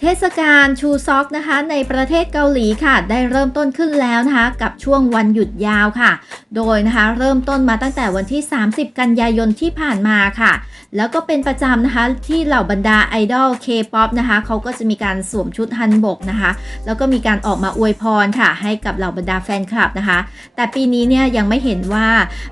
เทศกาลชูซอกนะคะในประเทศเกาหลีค่ะ ได้เริ่มต้นขึ้นแล้วนะคะ กับช่วงวันหยุดยาวค่ะ โดยนะคะเริ่มต้นมาตั้งแต่วันที่ 30 กันยายนที่ผ่านมาค่ะ แล้วก็เป็นประจำนะคะที่เหล่าบรรดาไอดอลเคป๊อปนะคะเขาก็จะมีการสวมชุดฮันบกนะคะ แล้วก็มีการออกมาอวยพรค่ะ ให้กับเหล่าบรรดาแฟนคลับนะคะ แต่ปีนี้เนี่ยยังไม่เห็นว่า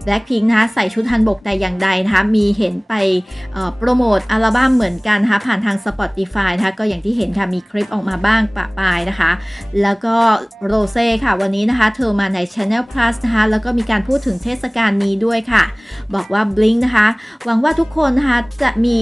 Blackpink นะคะใส่ชุดฮันบกแต่อย่างใดนะคะมีเห็นไปโปรโมทอัลบั้มเหมือนกันนะคะผ่านทาง Spotify นะคะก็อย่างที่เห็นค่ะมีคลิปออกมาบ้างปะปายนะคะ แล้วก็โรเซ่ค่ะวันนี้นะคะเธอมาใน Channel Plus นะคะแล้วก็มีการพูดถึงเทศกาลนี้ด้วยค่ะ บอกว่า Blink นะคะ หวังว่าทุกคนนะคะจะมี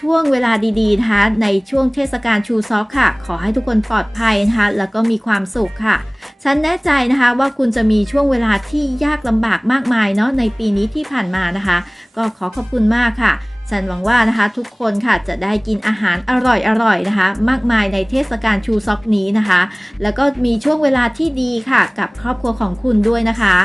ช่วงเวลาดีๆนะคะในช่วงเทศกาลชูซอกค่ะ ขอให้ทุกคนปลอดภัยนะคะแล้วก็มีความสุขค่ะ ฉันแน่ใจนะคะว่าคุณจะมีช่วงเวลาที่ยากลำบากมากมายเนาะในปีนี้ที่ผ่านมานะคะ ก็ขอขอบคุณมากค่ะ ฉันหวังว่านะคะทุกคนค่ะจะได้กินอาหารอร่อยๆนะคะ มากมายในเทศกาลชูซอกนี้นะคะ แล้วก็มีช่วงเวลาที่ดีค่ะ กับครอบครัวของคุณด้วยนะคะ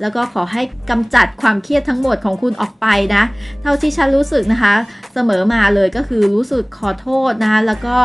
แล้วก็ขอให้กำจัดความเครียดทั้งหมดของคุณออกไปนะ เท่าที่ฉันรู้สึกนะคะ เสมอมาเลยก็คือรู้สึกขอโทษนะคะ แล้วก็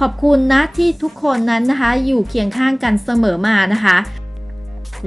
ขอบคุณนะที่ทุกคนนั้นนะคะ อยู่เคียงข้างกันเสมอมานะคะ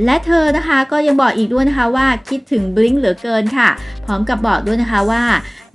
และเธอนะคะก็ยังบอกอีกด้วยนะคะว่าคิดถึงบลิงเหลือเกินค่ะ พร้อมกับบอกด้วยนะคะว่า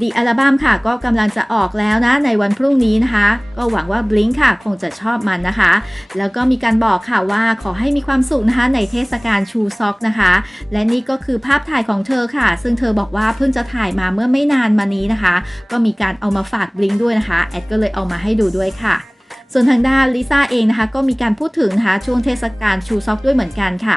ดีอัลบั้มค่ะ ก็กำลังจะออกแล้วนะในวันพรุ่งนี้นะคะ ก็หวังว่าบลิงค่ะ คงจะชอบมันนะคะ แล้วก็มีการบอกค่ะว่าขอให้มีความสุขนะคะ ในเทศกาลชูซอกนะคะ และนี่ก็คือภาพถ่ายของเธอค่ะ ซึ่งเธอบอกว่าเพิ่งจะถ่ายมาเมื่อไม่นานมานี้นะคะ ก็มีการเอามาฝากบลิงด้วยนะคะแอดก็เลยเอามาให้ดูด้วยค่ะ ส่วนทางด้านลิซ่าเองนะคะก็มีการพูดถึงนะคะช่วงเทศกาลชูซอกด้วยเหมือนกันค่ะ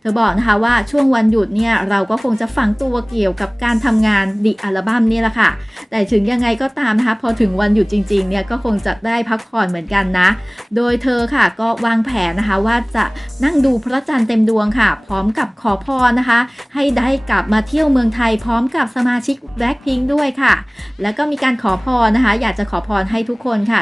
เธอบอกนะคะว่าช่วงวันหยุดเนี่ยเราก็คงจะฝังตัวเกี่ยวกับการทำงานดิอัลบั้มนี่แหละค่ะ แต่ถึงยังไงก็ตามนะคะพอถึงวันหยุดจริงๆเนี่ยก็คงจะได้พักผ่อนเหมือนกันนะ โดยเธอค่ะก็วางแผนนะคะว่าจะนั่งดูพระจันทร์เต็มดวงค่ะ พร้อมกับขอพรนะคะ ให้ได้กลับมาเที่ยวเมืองไทยพร้อมกับสมาชิก Blackpink ด้วยค่ะ แล้วก็มีการขอพรนะคะ อยากจะขอพรให้ทุกคนค่ะ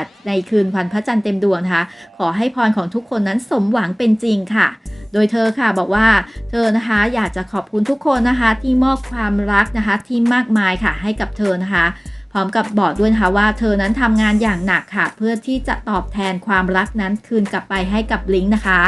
ในคืนวันพระจันทร์ต็มดวงนะคะ ขอให้พรของทุกคนนั้นสมหวังเป็นจริงค่ะ โดยเธอค่ะบอกว่าเธอนะคะอยากจะขอบคุณทุกคนนะคะ ที่มอบความรักนะคะที่มากมายค่ะให้กับเธอนะคะพร้อมกับบอกด้วยนะคะว่าเธอนั้นทำงานอย่างหนักค่ะ เพื่อที่จะตอบแทนความรักนั้นคืนกลับไปให้กับลิงก์นะคะ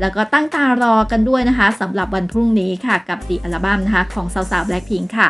แล้วก็ตั้งตารอกันด้วยนะคะสำหรับวันพรุ่งนี้ค่ะกับดีอัลบั้มนะคะ ของสาวๆ Blackpink ค่ะ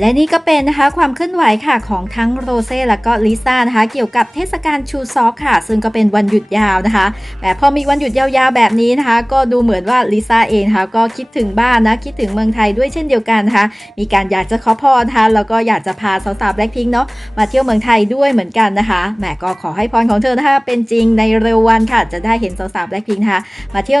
และนี่ก็เป็นนะคะความเคลื่อนไหวค่ะของทั้งโรเซ่และก็ลิซ่านะคะ เกี่ยวกับเทศกาลชูซอกค่ะ ซึ่งก็เป็นวันหยุดยาวนะคะแต่พอมีวันหยุดยาวๆแบบนี้นะคะ ก็ดูเหมือนว่าลิซ่าเองนะคะก็คิดถึงบ้านนะคิดถึงเมืองไทยด้วยเช่นเดียวกันนะคะ มีการอยากจะขอพรนะคะแล้วก็อยากจะพาสาวๆแบล็คพิงเนาะมาเที่ยวเมืองไทยด้วยเหมือนกันนะคะแหมก็ขอให้พรของเธอนะคะเป็นจริงในเร็ววันค่ะ จะได้เห็นสาวๆแบล็คพิงนะคะมาเที่ยว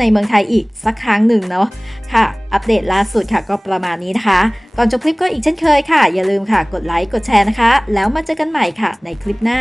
ในเมืองไทยอีกสักครั้งหนึ่งเนาะค่ะ อัปเดตล่าสุดค่ะก็ประมาณนี้นะคะ ก่อนจบคลิปก็อีกเช่นเคยยค่ะ อย่าลืมค่ะ กดไลค์ กดแชร์นะคะ แล้วมาเจอกันใหม่ค่ะ ในคลิปหน้า